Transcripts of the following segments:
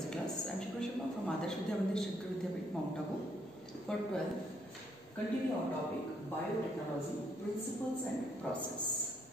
biology class. I am Shipra Sharma from Adarsh Vidya Mandir Shankar Vidya Peeth, Mount Abu. For 12, continue our topic biotechnology, principles and process.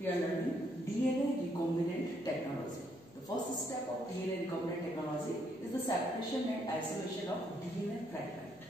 We are learning DNA recombinant technology. The first step of DNA recombinant technology is the separation and isolation of DNA fragment.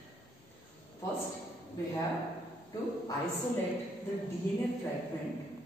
First, we have to isolate the DNA fragment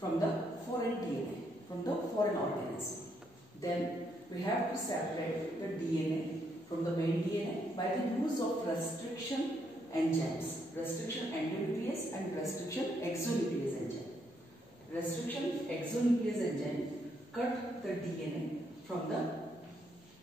from the foreign DNA, from the foreign organism. Then we have to separate the DNA from the main DNA by the use of restriction enzymes, restriction endonuclease and restriction exonuclease enzyme. Restriction exonuclease enzyme cut the DNA from the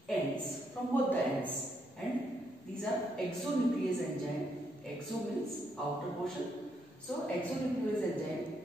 ends, from both the ends and these are exonuclease enzyme. Exo means outer portion. So exonuclease enzyme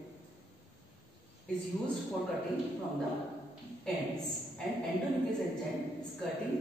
is used for cutting from the ends and endonuclease enzyme is cutting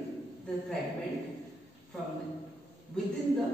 the fragment from within the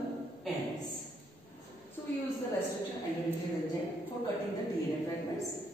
ends. So we use the restriction endonuclease enzyme for cutting the DNA fragments.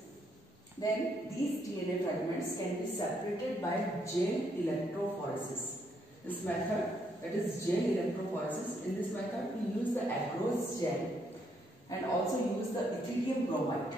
Then these DNA fragments can be separated by gel electrophoresis. This method that is gel electrophoresis. In this method we use the agarose gel and also use the ethidium bromide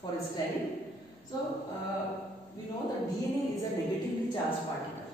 for staining. So uh, we know that DNA is a negatively charged particle.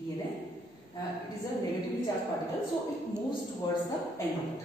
DNA uh, it is a negatively charged particle so it moves towards the anode.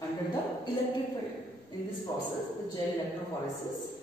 Under the electric field in this process the gel electrophoresis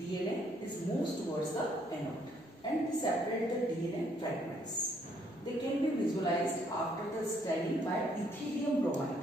DNA is moves towards the anode and we separate the DNA fragments. They can be visualized after the staining by ethidium bromide.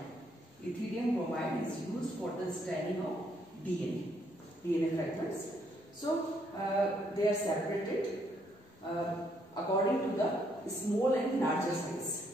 Ethidium bromide is used for the staining of DNA, DNA fragments. So, uh, they are separated uh, according to the small and larger size.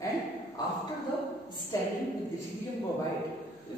And after the staining with the ethidium bromide,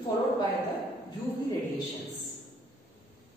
followed by the UV radiations.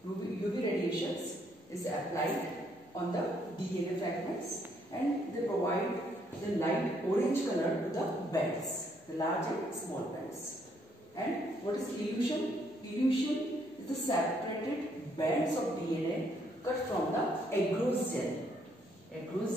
UV, UV radiations is applied on the DNA fragments and they provide the light orange color to the bands, the large and small bands. And what is elution? Elution the separated bands of DNA cut from the. Agarose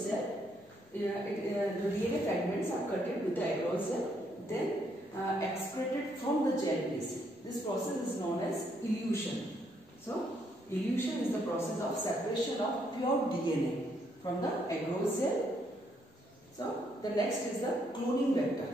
gel, uh, uh, the DNA fragments are cutted with the agarose gel, then uh, excreted from the gel piece. This process is known as elution. So, elution is the process of separation of pure DNA from the agarose gel. So, the next is the cloning vector.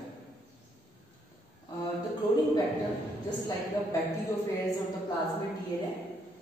Uh, the cloning vector, just like the bacteriophage or the plasmid DNA,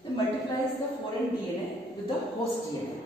they multiplies the foreign DNA with the host DNA.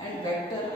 And vector,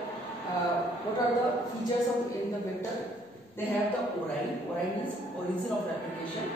uh, what are the features of in the vector? They have the origin. Origin is origin of replication.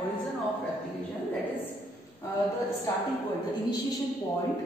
Origin of replication that is uh, the starting point, the initiation point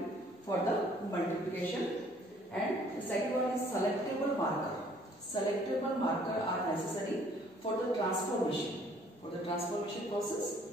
for the multiplication. And the second one is selectable marker. Selectable marker are necessary for the transformation, for the transformation process.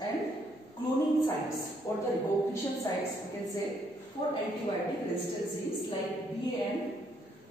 And cloning sites or the recognition sites, we can say for antibiotic resistant genes like BAN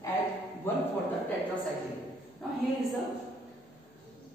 at 1 for the tetracycline. Now here is the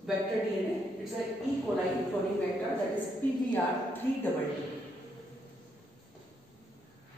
vector DNA. It's a E. coli cloning vector that is pBR322.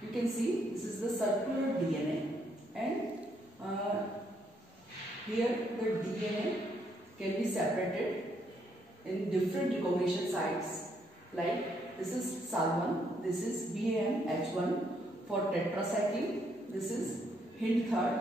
You can see this is the circular DNA and uh, here the DNA can be separated in different recognition sites like this is SAL1, this is BAMH1 for tetracycline, this is Hind third,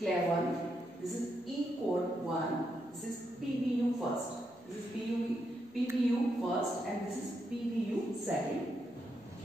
CLAV1, this is E core 1, this is PVU first, this is PVU, PVU first and this is PVU second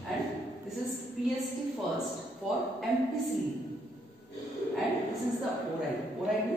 and this is PST first for MPC and this is the origin. Origin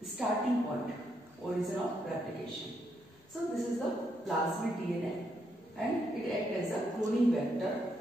is starting point, origin of replication. So this is the plasmid DNA and it acts as a cloning vector.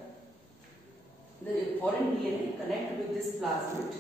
The foreign DNA connect with this plasmid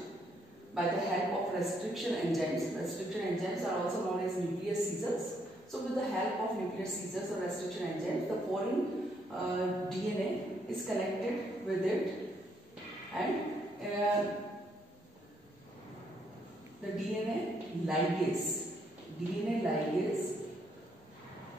by the help of restriction enzymes. Restriction enzymes are also known as nuclear scissors. So with the help of nuclear scissors or restriction enzymes, the foreign uh, DNA is connected with it and uh, the DNA ligase, DNA ligase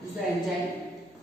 is the enzyme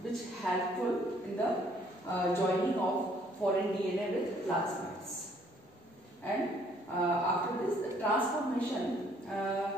which helpful in the uh, joining of foreign DNA with plasmids. and uh, after this the transformation uh,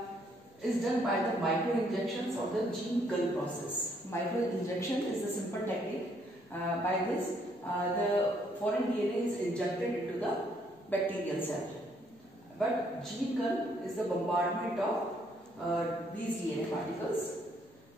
is done by the micro injections or the gene gun process. Micro injection is the simple technique. Uh, by this uh, the foreign DNA is injected into the bacterial cell. But gene gun is the bombardment of uh, these DNA particles.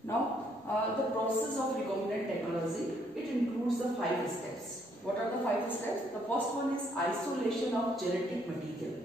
Now, uh, the process of recombinant technology, it includes the five steps. What are the five steps? The first one is isolation of genetic material.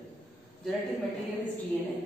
Genetic material is DNA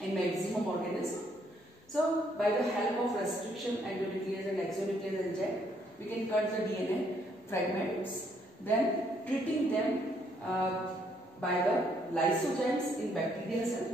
in maximum organism. So, by the help of restriction endonuclease and exonuclease enzyme, we can cut the DNA fragments, then treating them uh, by the lysozymes in bacterial cell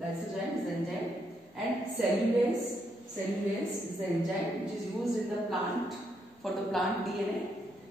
lysozyme enzyme and cellulase cellulase is the enzyme which is used in the plant for the plant DNA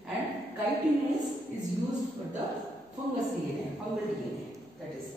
and chitinase is used for the fungus DNA fungal DNA that is.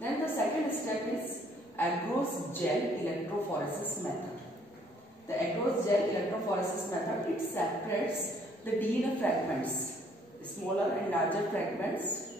Then the second step is agarose gel electrophoresis method. The agarose gel electrophoresis method it separates the DNA fragments smaller and larger fragments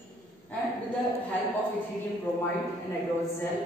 and with the help of ethylene bromide and agarose gel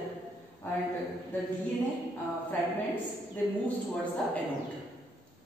and the DNA uh, fragments they move towards the anode.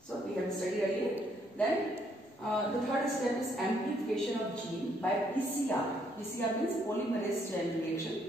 So we have studied earlier. Then uh, the third step is amplification of gene by PCR. PCR means polymerase chain reaction.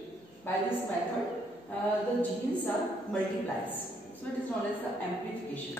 By this method, uh, the genes are multiplies. So it is known as the amplification.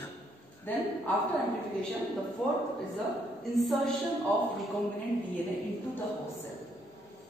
Then after amplification, the fourth is the insertion of recombinant DNA into the host cell.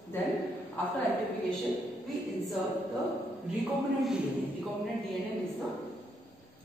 Then after amplification, we insert the recombinant DNA. Recombinant DNA is the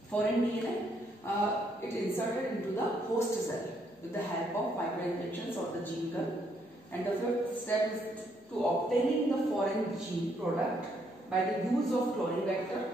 foreign DNA. Uh, it inserted into the host cell with the help of microinjections or the gene gun. And the third step is to obtaining the foreign gene product by the use of cloning vector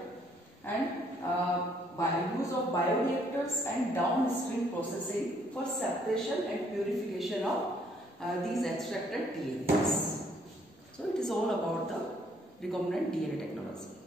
and uh, by use of bioreactors and downstream processing for separation and purification of uh, these extracted DNAs. So it is all about the recombinant DNA technology.